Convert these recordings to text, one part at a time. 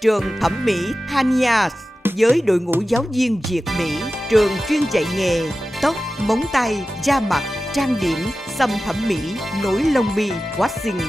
trường thẩm mỹ Tanias với đội ngũ giáo viên Việt Mỹ, trường chuyên dạy nghề tóc, móng tay, da mặt, trang điểm, xăm thẩm mỹ, nối lông mi, waxing.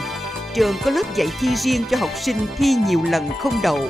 Trường có lớp dạy thi riêng cho học sinh thi nhiều lần không đậu.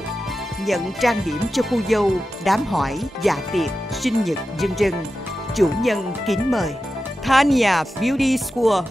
Nhận trang điểm cho cô dâu, đám hỏi, dạ tiệc, sinh nhật dân dân. Chủ nhân kính mời. Tanya Beauty School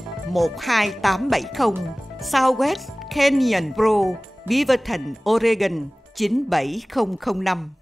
12870 Southwest Canyon Pro, Beaverton, Oregon 97005